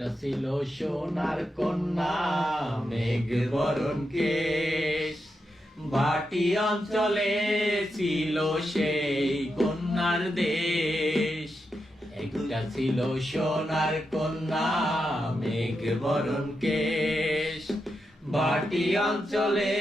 একটা ছিল সোনার কন্যা, মেঘ বরণ কেশ। বাটি অঞ্চলে ছিল সেই কন্যার দেশ। একটা ছিল সোনার কন্যা, মেঘ বরণ কেশ। বাটি অঞ্চলে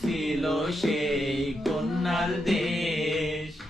ছিল সেই কন্যার দেশ।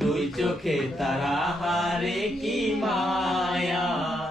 দুই চোখে তারা হারে কি মায়া।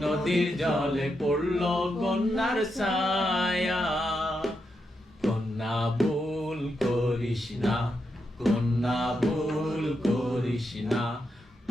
নদীর জলে পড়ল কন্যার ছায়া। কন্যা ভুল করিস না, কন্যা ভুল করিস না।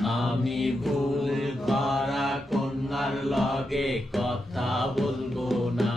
আমি ভুল করা কন্যার লগে কথা বলব না।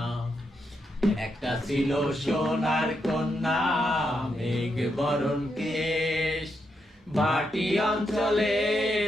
একটা ছিল সোনার কন্যা, মেঘ বরণ কেশ। বাটি অঞ্চলে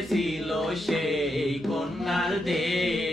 ছিল সেই কন্যার দেশ।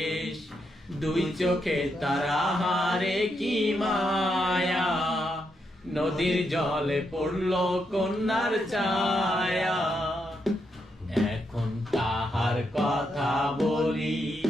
দুই চোখে তারা হারে কি মায়া? নদীর জলে পড়ল কন্যার ছায়া। এখন তাহার কথা বলি,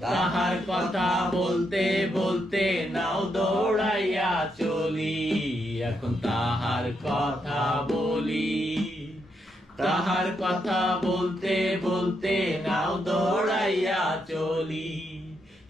তাহার কথা বলতে বলতে নাও দৌড়াইয়া চলি। এখন তাহার কথা বলি, তাহার কথা বলতে বলতে নাও দৌড়াইয়া চলি।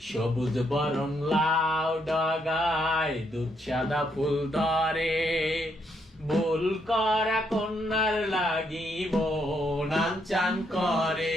সবুজ বরণ লাউ ডগায়, দুধ ফুল ধরে। ভুল করা কন্যার লাগি মন চান করে,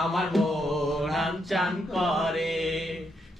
আমার মন চান করে।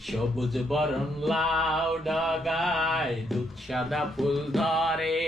সবুজ বরণ লাউ ডগায়, দুধ সাদা ফুল ধরে।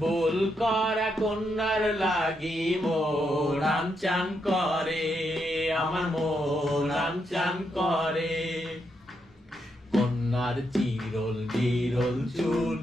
ভুল করা কন্যার লাগি মন চান করে, আমার মন চান করে। কন্যার চিরল বিরল চুল,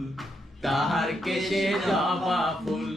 তাহার কেশে জবা ফুল।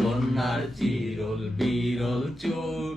কন্যার চিরল বিরল চুল,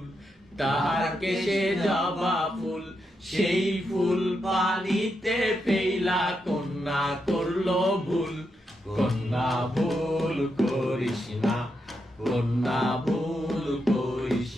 তাহার কেশে জবা ফুল। সেই ফুল পানিতে ফেলা কন্যা করল ভুল। কন্যা ভুল করিস না ভুল করিস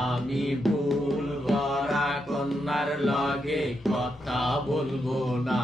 আমি ভুল করা কন্যার লগে কথা বলব না।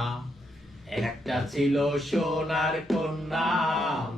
একটা ছিল সোনার কন্যা,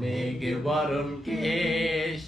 মেঘ বরণ কেশ।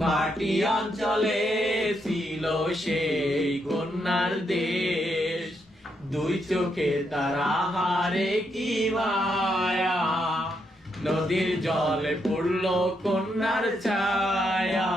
বাটি অঞ্চলে ছিল সেই কন্যার দেশ। দুই চোখে তারা হারে কি মায়া? নদীর জলে পড়ল কন্যার ছায়া।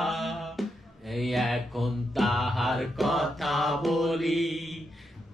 এই এখন তাহার কথা বলি,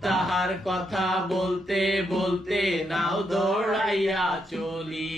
তাহার কথা বলতে বলতে নাও দৌড়াইয়া চলি।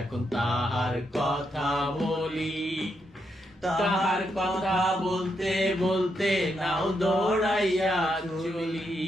এখন তাহার কথা বলি, তাহার কথা বলতে বলতে নাও দৌড়াইয়া চলি।